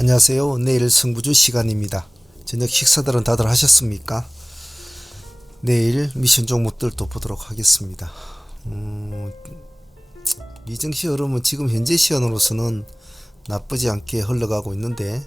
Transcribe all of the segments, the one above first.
안녕하세요. 내일 승부주 시간입니다. 저녁 식사들은 다들 하셨습니까? 내일 미션 종목들도 보도록 하겠습니다. 음, 미정시 흐름은 지금 현재 시간으로서는 나쁘지 않게 흘러가고 있는데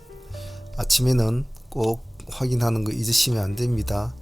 아침에는 꼭 확인하는 거 잊으시면 안 됩니다.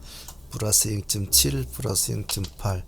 플러스 0.7, 플러스 0.8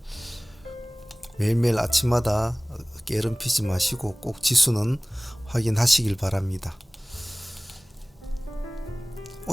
매일매일 아침마다 깨름 피지 마시고 꼭 지수는 확인하시길 바랍니다.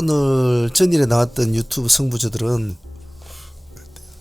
오늘 전일에 나왔던 유튜브 승부주들은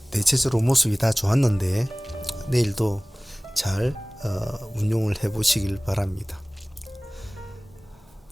대체적으로 모습이 다 좋았는데 내일도 잘 어, 운용을 해 보시길 바랍니다.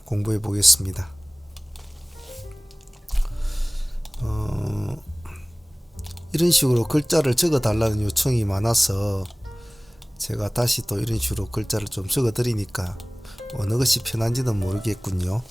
공부해 보겠습니다. 어, 이런 식으로 글자를 적어 달라는 요청이 많아서 제가 다시 또 이런 식으로 글자를 좀 적어 드리니까 어느 것이 편한지는 모르겠군요.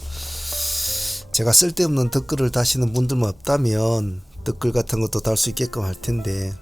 제가 쓸데없는 댓글을 다시는 분들만 없다면 댓글 같은 것도 달 수 있게끔 할 텐데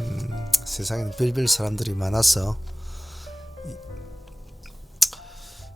음, 세상에는 별별 사람들이 많아서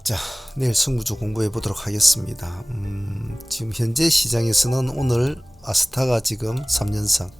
자 내일 승부주 공부해 보도록 하겠습니다. 음, 지금 현재 시장에서는 오늘 아스타가 지금 3년상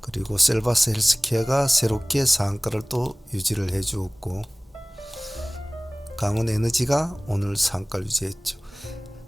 그리고 셀바스 헬스케어가 새롭게 상한가를 또 유지를 해주었고 강원 에너지가 오늘 상한가를 유지했죠.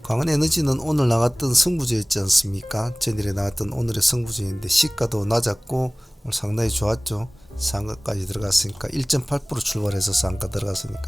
강원 에너지는 오늘 나갔던 승부주였지 않습니까? 전일에 나왔던 오늘의 승부주인데 시가도 낮았고 상당히 좋았죠. 상가까지 들어갔으니까 1.8% 출발해서 상가 들어갔으니까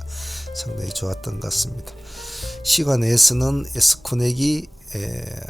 상당히 좋았던 것 같습니다. 시간에서는 에스코넥이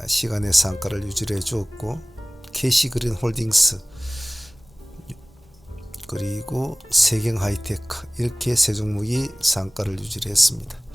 시간의 상가를 유지를 해주었고 캐시 그린 홀딩스 그리고 세경 하이테크 이렇게 세 종목이 상가를 유지를 했습니다.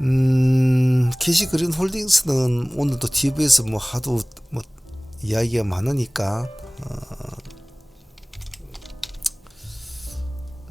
음, 캐시 그린 홀딩스는 오늘도 TV에서 뭐 하도 뭐 이야기가 많으니까 어,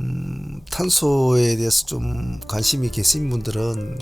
음, 탄소에 대해서 좀 관심이 계신 분들은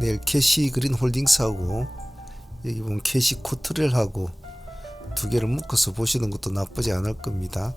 내일 캐시 그린 홀딩스하고 여기 보면 캐시 코트렐하고 두 개를 묶어서 보시는 것도 나쁘지 않을 겁니다.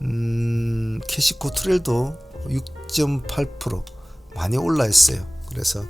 음, 캐시 코트렐도 6.8% 많이 올라 있어요. 그래서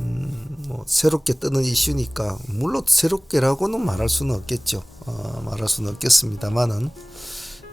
음, 뭐 새롭게 뜨는 이슈니까 물론 새롭게라고는 말할 수는 없겠죠. 어, 말할 수는 없겠습니다만은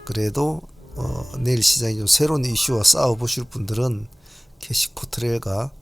그래도 어, 내일 시장이 좀 새로운 이슈와 싸워 보실 분들은 캐시 코트렐과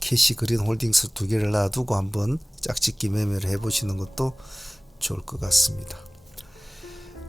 캐시 그린 홀딩스 두 개를 놔두고 한번 짝짓기 매매를 해보시는 것도 좋을 것 같습니다.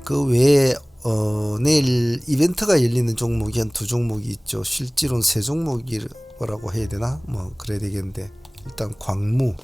그 외에 어, 내일 이벤트가 열리는 종목이 한 두 종목이 있죠. 실제로는 세 종목이 라고 해야 되나? 뭐 그래야 되겠는데 일단 광무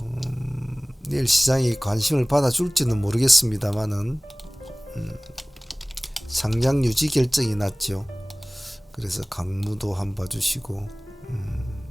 음, 내일 시장이 관심을 받아줄지는 모르겠습니다만은 음, 상장 유지 결정이 났죠. 그래서 강무도 한번 봐주시고 음,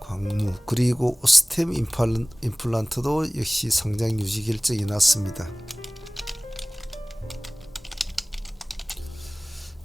광무 그리고 스템 임플란트도 역시 상장 유지 결정이 났습니다.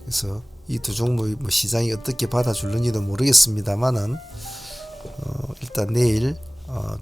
그래서 이 두 종목이 뭐 시장이 어떻게 받아줄는지도 모르겠습니다만은 어, 일단 내일 어,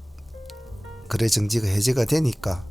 거래 정지가 해제가 되니까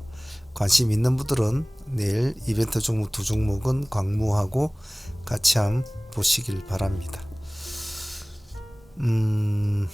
관심 있는 분들은 내일 이벤트 종목 두 종목은 광무하고 같이 한번 보시길 바랍니다. 음.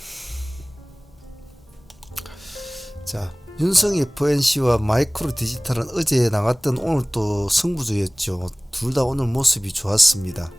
자, 윤성 FNC와 마이크로 디지털은 어제 나갔던 오늘 또 승부주였죠. 둘 다 오늘 모습이 좋았습니다.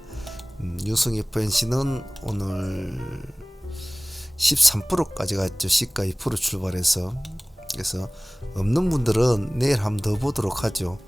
음, 윤성 FNC는 오늘 13%까지 갔죠. 시가 2% 출발해서. 그래서 없는 분들은 내일 한번 더 보도록 하죠.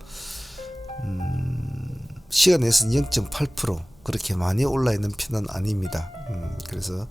음, 시간에서는 0.8% 그렇게 많이 올라 있는 편은 아닙니다. 음, 그래서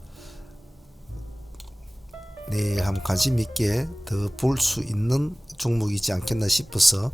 내일 한번 관심 있게 더 볼 수 있는 종목이지 않겠나 싶어서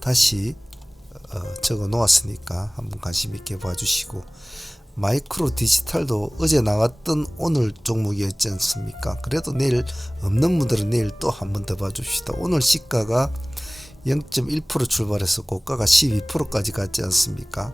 다시 어, 적어 놓았으니까 한번 관심 있게 봐주시고 마이크로 디지털도 어제 나왔던 오늘 종목이었지 않습니까? 그래도 내일 없는 분들은 내일 또 한 번 더 봐줍시다. 오늘 시가가 0.1% 출발해서 고가가 12%까지 갔지 않습니까?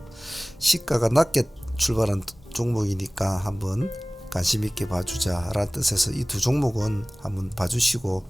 시가가 낮게 출발한 종목이니까 한번 관심 있게 봐주자라는 뜻에서 이 두 종목은 한번 봐주시고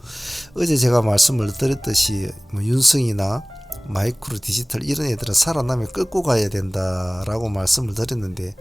어제 제가 말씀을 드렸듯이 뭐 윤성이나 마이크로 디지털 이런 애들은 살아나면 끌고 가야 된다라고 말씀을 드렸는데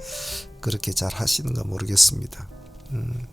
그렇게 잘 하시는가 모르겠습니다. 음,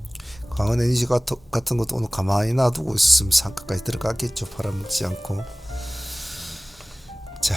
광원 에너지 같은, 것도 오늘 가만히 놔두고 있었으면 상가까지 들어갔겠죠. 팔아먹지 않고. 자,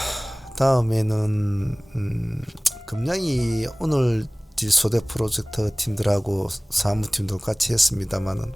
다음에는 음, 금량이 오늘 소대 프로젝트 팀들하고 사무팀도 같이 했습니다만은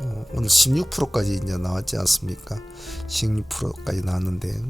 어, 오늘 16%까지 이제 나왔지 않습니까? 16%까지 나왔는데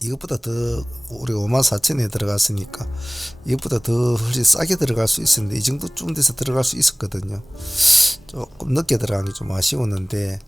이것보다 더 우리 5만 4천에 들어갔으니까 이것보다 더 훨씬 싸게 들어갈 수 있었는데 이 정도쯤 돼서 들어갈 수 있었거든요. 조금 늦게 들어간 게 좀 아쉬웠는데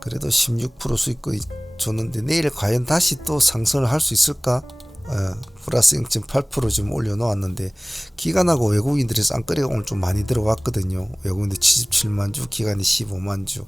그래도 16% 수익권이 줬는데 내일 과연 다시 또 상승을 할 수 있을까? 어, 플러스 0.8% 지금 올려놓았는데 기관하고 외국인들이 쌍거리가 오늘 좀 많이 들어왔거든요. 외국인들 77만 주, 기관이 15만 주.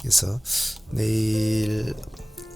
그래서 내일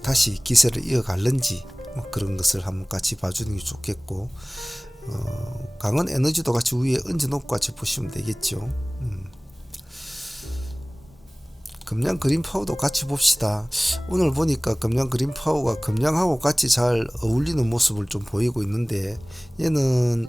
다시 기세를 이어갈는지 뭐 그런 것을 한번 같이 봐주는 게 좋겠고 어, 강은 에너지도 같이 위에 얹어놓고 같이 보시면 되겠죠. 음. 금량 그린 파워도 같이 봅시다. 오늘 보니까 금량 그린 파워가 금량하고 같이 잘 어울리는 모습을 좀 보이고 있는데 얘는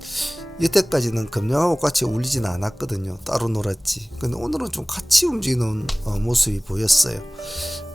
이때까지는 금량하고 같이 어울리지는 않았거든요. 따로 놀았지. 근데 오늘은 좀 같이 움직이는 어, 모습이 보였어요.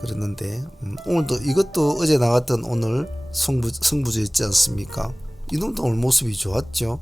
그랬는데 음, 오늘도 이것도 어제 나갔던 오늘 승부 승부주였지 않습니까? 이놈도 오늘 모습이 좋았죠.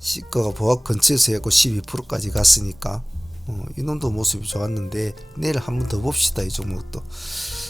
시가가 보합 근처에서 했고 12%까지 갔으니까 어, 이놈도 모습이 좋았는데 내일 한 번 더 봅시다 이 종목도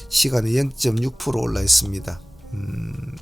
시간이 0.6% 올라 있습니다. 음,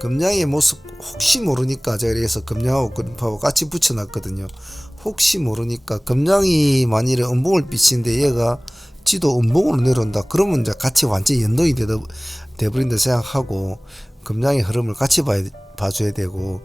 금량의 모습 혹시 모르니까 제가 그래서 금량하고 금파하고 같이 붙여놨거든요. 혹시 모르니까 금량이 만일에 음봉을 비치는데 얘가 지도 음봉으로 내려온다. 그러면 이제 같이 완전 연동이 되다 돼버린다 생각하고 금량의 흐름을 같이 봐야, 봐줘야 되고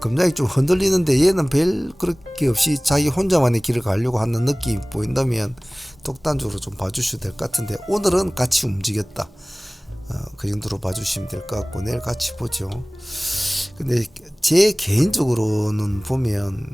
금량이 좀 흔들리는데 얘는 별 그렇게 없이 자기 혼자만의 길을 가려고 하는 느낌이 보인다면 독단적으로 좀 봐주셔도 될 것 같은데 오늘은 같이 움직였다. 어, 그 정도로 봐주시면 될 것 같고 내일 같이 보죠. 근데 제 개인적으로는 보면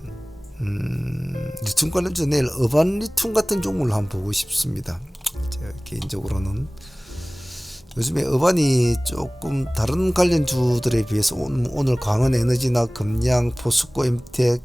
음, 리튬 관련주 내일 어반 리튬 같은 종목을 한번 보고 싶습니다. 제가 개인적으로는 요즘에 어반이 조금 다른 관련주들에 비해서 오늘 광원 에너지나 금양, 포스코, 엠텍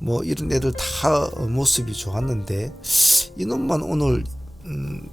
뭐 이런 애들 다 모습이 좋았는데 이놈만 오늘 음,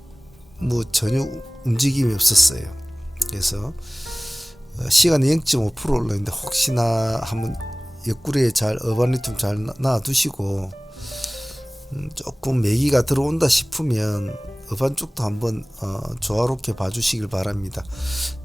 뭐 전혀 움직임이 없었어요. 그래서 어, 시간이 0.5% 올랐는데 혹시나 한번 옆구리에 잘 어바니툼 잘 놔두시고 음, 조금 매기가 들어온다 싶으면 어반 쪽도 한번 어, 조화롭게 봐주시길 바랍니다.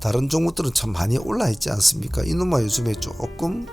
다른 종목들은 참 많이 올라 있지 않습니까? 이놈만 요즘에 조금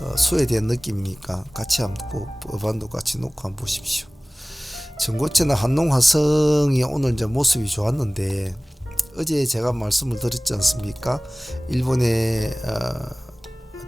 어, 소외된 느낌이니까 같이 한번 꼭 어반도 같이 놓고 한번 보십시오. 전고체나 한농화성이 오늘 이제 모습이 좋았는데 어제 제가 말씀을 드렸지 않습니까? 일본의 어,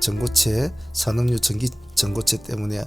전고체 산업유 전기 전고체 때문에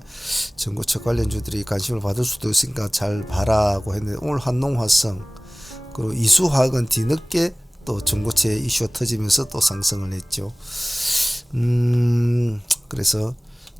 전고체 관련주들이 관심을 받을 수도 있으니까 잘 봐라고 했는데 오늘 한농화성 그리고 이수화학은 뒤늦게 또 전고체 이슈가 터지면서 또 상승을 했죠. 음 그래서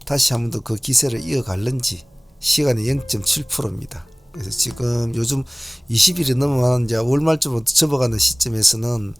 다시 한 번 더 그 기세를 이어갈는지 시간이 0.7%입니다. 그래서 지금 요즘 20일이 넘어가는 이제 월말쯤으로 접어가는 시점에서는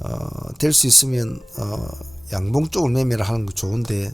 어, 될 수 있으면 어, 양봉 쪽을 매매를 하는 거 좋은데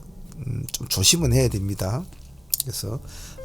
음, 좀 조심은 해야 됩니다. 그래서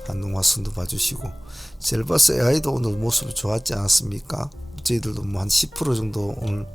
한농화선도 봐주시고 셀버스 AI도 오늘 모습이 좋았지 않았습니까? 저희들도 뭐 한 10% 정도 오늘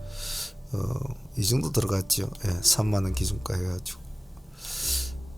어, 이 정도 들어갔죠. 예, 3만 원 기준가 해가지고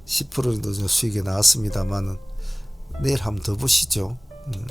10% 정도 수익이 나왔습니다만은 내일 한번 더 보시죠. 음.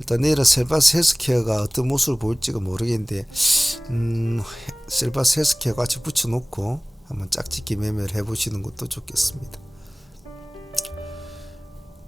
일단 내일은 셀바스 헬스케어가 어떤 모습을 보일지가 모르겠는데 음, 셀바스 헬스케어 같이 붙여놓고 한번 짝짓기 매매를 해보시는 것도 좋겠습니다.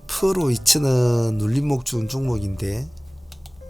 프로 2천은 눌림목 준 종목인데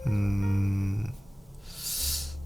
음,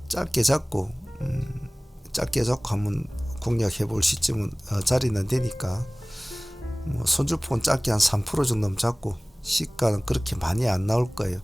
짧게 잡고 음, 짧게 잡고 한번 공략해 볼 시점은 어, 자리는 되니까 뭐 손주폭은 짧게 한 3% 정도는 잡고 시가는 그렇게 많이 안 나올 거예요.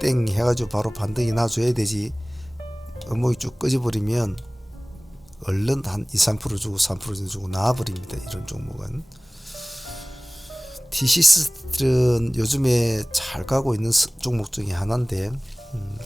땡 해가지고 바로 반등이 나줘야 되지. 어목이 쭉 꺼져버리면 얼른 한 2, 3% 주고 3% 주고 나와버립니다. 이런 종목은. 티시스들은 요즘에 잘 가고 있는 종목 중에 하나인데 음,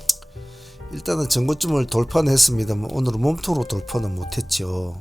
일단은 전고점을 돌파는 했습니다만 오늘은 몸통으로 돌파는 못했죠.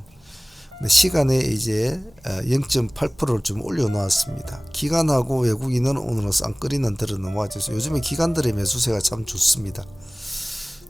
시간에 이제 0.8%를 좀 올려놓았습니다. 기관하고 외국인은 오늘은 쌍끌이는 들어 넘어와줘서 요즘에 기관들의 매수세가 참 좋습니다.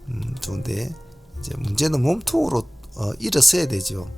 음, 좋은데 이제 문제는 몸통으로 어, 일어서야 되죠.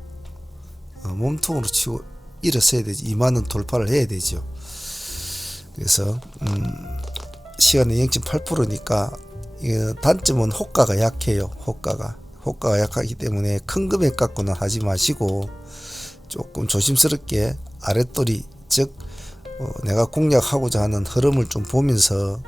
어, 몸통으로 치고 일어서야 되지. 2만원 돌파를 해야 되죠. 그래서 음, 시간은 0.8%니까 단점은 호가가 약해요. 호가가 호가가 약하기 때문에 큰 금액 갖고는 하지 마시고 조금 조심스럽게 아랫돌이 즉 어, 내가 공략하고자 하는 흐름을 좀 보면서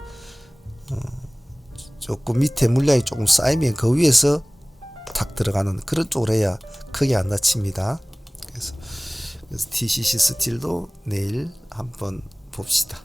어, 조금 밑에 물량이 조금 쌓이면 그 위에서 탁 들어가는 그런 쪽으로 해야 크게 안 다칩니다. 그래서, 그래서 TCC 스틸도 내일 한번 봅시다.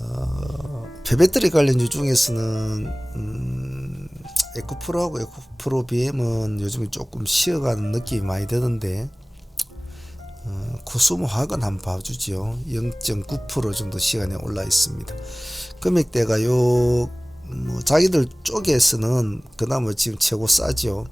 어, 배배터리 관련주 중에서는 음, 에코프로하고 에코프로 BM은 요즘에 조금 쉬어가는 느낌이 많이 드는데 어, 코스모화학은 한번 봐주죠. 0.9% 정도 시간에 올라 있습니다. 금액대가 요 뭐 자기들 쪽에서는 그나마 지금 최고 싸죠.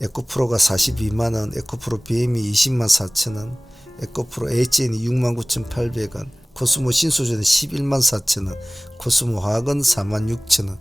에코프로가 42만원, 에코프로 BM이 20만 4천원, 에코프로 HN이 6만 9,800원, 코스모 신소재는 11만 4천원, 코스모 화학은 4만 6천원.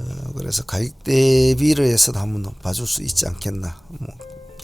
어, 그래서 가격 대비를 해서 한번 봐줄 수 있지 않겠나. 뭐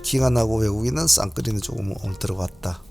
기관하고 외국인은 쌍끌이는 조금 오늘 들어갔다.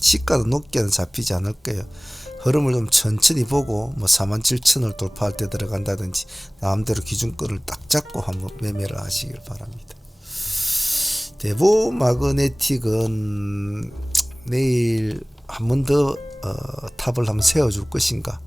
시가는 높게는 잡히지 않을 거예요. 흐름을 좀 천천히 보고 뭐 4만 7천을 돌파할 때 들어간다든지 마음대로 기준권을 딱 잡고 한번 매매를 하시길 바랍니다. 대보 마그네틱은 내일 한 번더 어, 탑을 한번 세워줄 것인가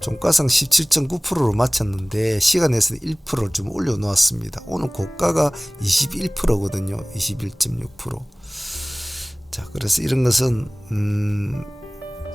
종가상 17.9%로 마쳤는데 시간에서는 1%를 좀 올려놓았습니다. 오늘 고가가 21%거든요. 21.6%자 그래서 이런 것은 음,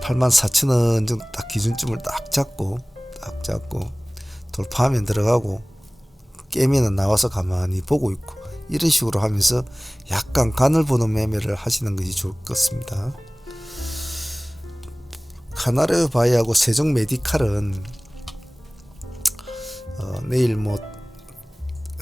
8만 4천 원 정도 딱 기준점을 딱 잡고 딱 잡고 돌파하면 들어가고 깨면은 나와서 가만히 보고 있고 이런 식으로 하면서 약간 간을 보는 매매를 하시는 것이 좋을 것 같습니다. 카나레오 바이하고 세종 메디칼은 어, 내일 뭐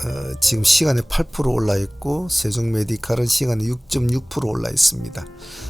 어, 지금 시간에 8% 올라 있고 세종 메디칼은 시간에 6.6% 올라 있습니다.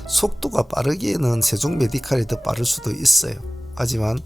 속도가 빠르기에는 세종 메디칼이 더 빠를 수도 있어요. 하지만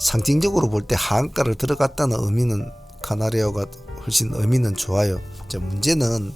상징적으로 볼 때 하한가를 들어갔다는 의미는 카나리아가 훨씬 의미는 좋아요. 이제 문제는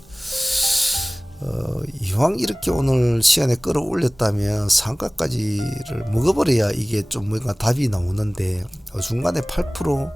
어, 이왕 이렇게 오늘 시간에 끌어올렸다면 상가까지를 먹어버려야 이게 좀 뭔가 답이 나오는데 어, 중간에 8%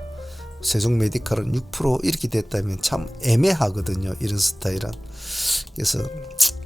세종 메디칼은 6% 이렇게 됐다면 참 애매하거든요. 이런 스타일은. 그래서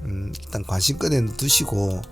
음, 일단 관심권에 두시고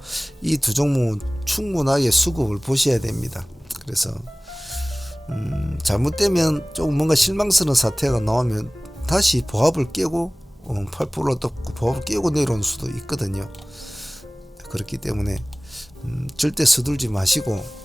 이 두 종목은 충분하게 수급을 보셔야 됩니다. 그래서 음, 잘못되면 조금 뭔가 실망스러운 사태가 나오면 다시 보합을 깨고 어, 8%로 또 보합을 깨고 내려올 수도 있거든요. 그렇기 때문에 음, 절대 서둘지 마시고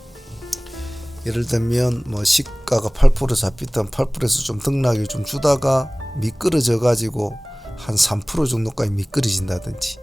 예를 들면 뭐 시가가 8% 잡혔던 8%에서 좀 등락이 좀 주다가 미끄러져 가지고 한 3% 정도까지 미끄러진다든지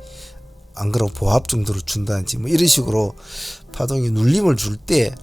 안 그러면 보합 정도로 준다든지 뭐 이런 식으로 파동이 눌림을 줄 때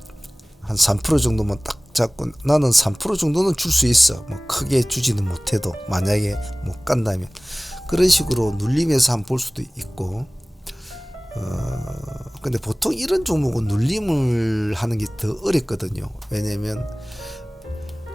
한 3% 정도만 딱 잡고 나는 3% 정도는 줄 수 있어. 뭐 크게 주지는 못해도 만약에 못 간다면 그런 식으로 눌림에서 한번 볼 수도 있고 어 근데 보통 이런 종목은 눌림을 하는 게 더 어렵거든요 왜냐면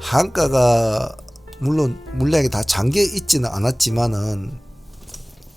한가가 물론 물량이 다 잠겨 있지는 않았지만은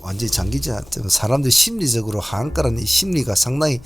완전히 잠기지 않지만 사람들 심리적으로 하한가라는 이 심리가 상당히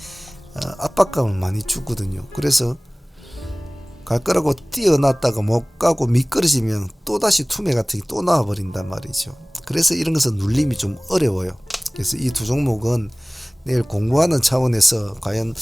어, 압박감을 많이 주거든요. 그래서 갈 거라고 뛰어났다가 못 가고 미끄러지면 또 다시 투매 같은 게 또 나와 버린단 말이죠. 그래서 이런 것은 눌림이 좀 어려워요. 그래서 이 두 종목은 내일 공부하는 차원에서 과연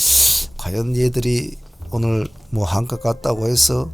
과연 얘들이 오늘 뭐 한가 갔다고 해서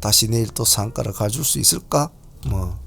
다시 내일 또 상가를 가줄 수 있을까? 뭐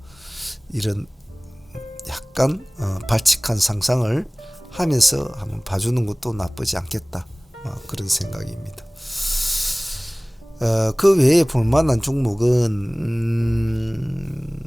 이런 약간 어, 발칙한 상상을 하면서 한번 봐주는 것도 나쁘지 않겠다. 어, 그런 생각입니다. 어, 그 외에 볼만한 종목은 음,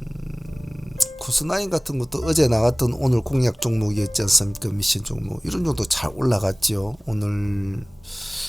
코스나인 같은 것도 어제 나갔던 오늘 공략 종목이었지 않습니까? 미션 종목 이런 정도 잘 올라갔죠. 오늘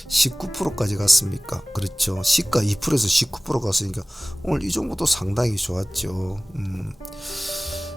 19%까지 갔습니까? 그렇죠. 시가 2%에서 19% 갔으니까 오늘 이 종목도 상당히 좋았죠. 음,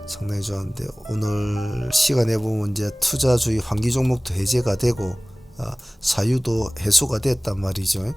상당히 좋았는데 오늘 시간에 보면 이제 투자주의 환기 종목도 해제가 되고 아, 사유도 해소가 됐단 말이죠.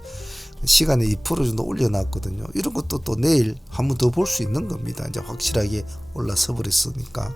시간에 2% 정도 올려놨거든요. 이런 것도 또 내일 한 번 더 볼 수 있는 겁니다. 이제 확실하게 올라서 버렸으니까.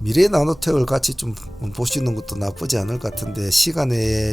미래 나노텍을 같이 좀 보시는 것도 나쁘지 않을 것 같은데 시간에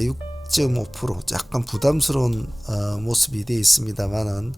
6.5% 약간 부담스러운 어, 모습이 되어 있습니다만은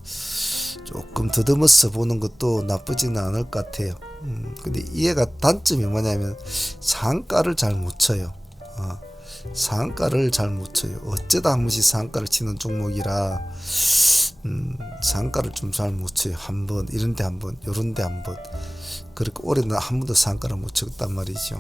조금 더듬어서 보는 것도 나쁘지는 않을 것 같아요. 음, 근데 이해가 단점이 뭐냐면 상가를 잘 못 쳐요. 어, 상가를 잘 못 쳐요. 어쩌다 한 번씩 상가를 치는 종목이라 음, 상가를 좀 잘 못 쳐요. 한 번 이런 데 한 번, 요런 데 한 번. 그렇게 올해는 한 번도 상가를 못 쳤단 말이죠.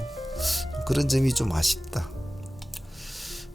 그런 점이 좀 아쉽다.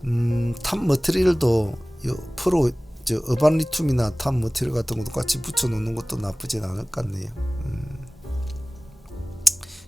음, 탑 머티리얼도 요 프로 저 어반 리튬이나 탑 머티리얼 같은 것도 같이 붙여 놓는 것도 나쁘진 않을 것 같네요. 음,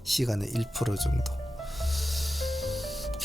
시간에 1% 정도.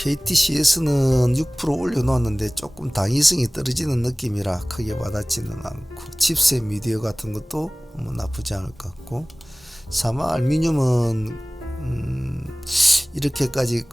KTCS는 6% 올려놓았는데 조금 당위성이 떨어지는 느낌이라 크게 와닿지는 않고 칩셋 미디어 같은 것도 뭐 나쁘지 않을 것 같고 사마 알미늄은 음, 이렇게까지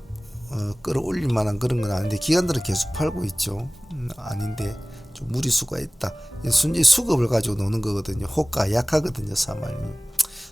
어, 끌어올릴 만한 그런 건 아닌데 기관들은 계속 팔고 있죠. 음, 아닌데 좀 무리수가 있다. 순전히 수급을 가지고 노는 거거든요. 호가 약하거든요 사마 알미늄.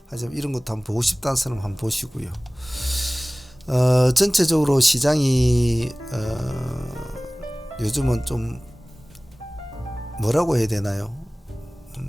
하지만 이런 것도 한번 보고 싶다는 사람 한번 보시고요 어, 전체적으로 시장이 어, 요즘은 좀 뭐라고 해야 되나요? 음,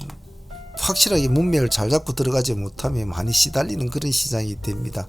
확실하게 문맥을 잘 잡고 들어가지 못하면 많이 시달리는 그런 시장이 됩니다.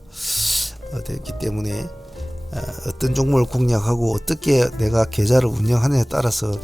어, 됐기 때문에 어, 어떤 종목을 공략하고 어떻게 내가 계좌를 운영하느냐에 따라서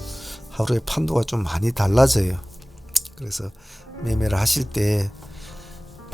하루의 판도가 좀 많이 달라져요. 그래서 매매를 하실 때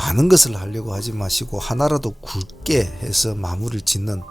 많은 것을 하려고 하지 마시고 하나라도 굵게 해서 마무리를 짓는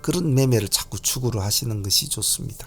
그런 매매를 자꾸 추구를 하시는 것이 좋습니다.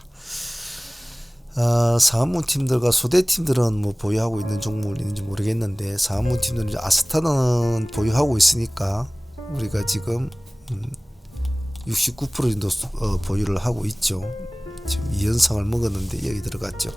어, 사업문팀들과 소대팀들은 뭐 보유하고 있는 종목이 있는지 모르겠는데 사업문팀들은 이제 아스타는 보유하고 있으니까 우리가 지금 음, 69% 정도 어, 보유를 하고 있죠. 지금 이연상을 먹었는데 여기 들어갔죠.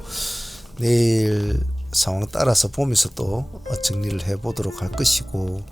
내일 상황 따라서 보면서 또 정리를 해 보도록 할 것이고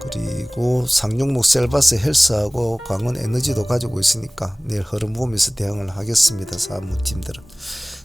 그리고 상종목 셀바스 헬스하고 강원 에너지도 가지고 있으니까 내일 흐름 보면서 대응을 하겠습니다. 사무팀들은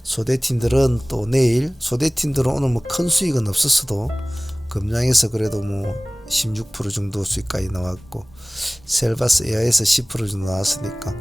소대팀들은 또 내일 소대팀들은 오늘 뭐 큰 수익은 없었어도 금장에서 그래도 뭐 16% 정도 수익까지 나왔고 셀바스 에어에서 10% 정도 나왔으니까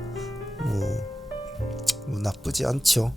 뭐, 뭐 나쁘지 않죠.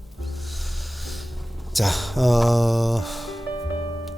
자, 어,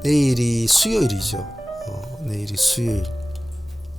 내일이 수요일이죠. 어, 내일이 수요일.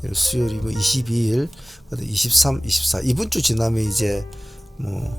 내일 수요일이 뭐 22일, 23, 24. 이번 주 지나면 이제 뭐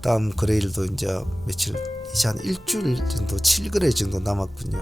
다음 거래일도 이제 며칠 이제 한 일주일 정도 7거래 정도 남았군요.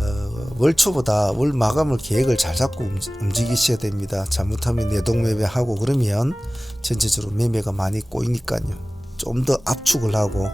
어, 월 초보다 월 마감을 계획을 잘 잡고 움직이셔야 됩니다. 잘못하면 내동 매매하고 그러면 전체적으로 매매가 많이 꼬이니까요. 좀 더 압축을 하고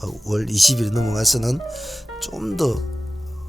어, 월 20일 넘어가서는 좀 더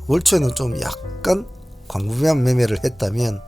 월초에는 좀 약간 광범위한 매매를 했다면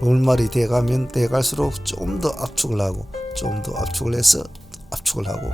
월말이 돼가면 돼갈수록 좀 더 압축을 하고 좀 더 압축을 해서 압축을 하고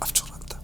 압축을 한다.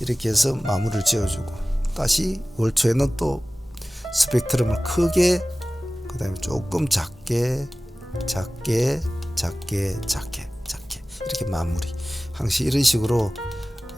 이렇게 해서 마무리를 지어주고 다시 월초에는 또 스펙트럼을 크게 그 다음에 조금 작게 작게 작게 작게 작게 이렇게 마무리 항시 이런 식으로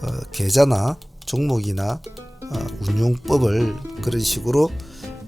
어, 계좌나 종목이나 어, 운용법을 그런 식으로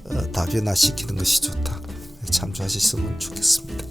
어, 다변화시키는 것이 좋다. 참조하셨으면 좋겠습니다.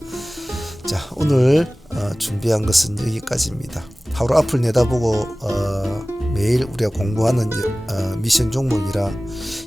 자 오늘 어, 준비한 것은 여기까지입니다. 하루 앞을 내다보고 어, 매일 우리가 공부하는 어, 미션 종목이라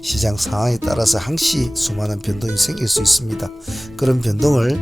시장 상황에 따라서 항시 수많은 변동이 생길 수 있습니다. 그런 변동을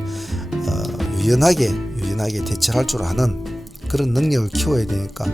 어, 유연하게 유연하게 대처할 줄 아는 그런 능력을 키워야 되니까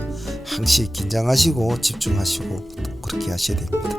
항시 긴장하시고 집중하시고 그렇게 하셔야 됩니다.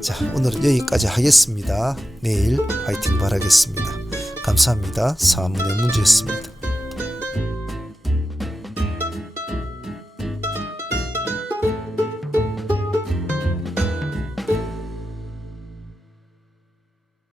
자, 오늘은 여기까지 하겠습니다. 내일 화이팅 바라겠습니다. 감사합니다. 사문의 문제였습니다.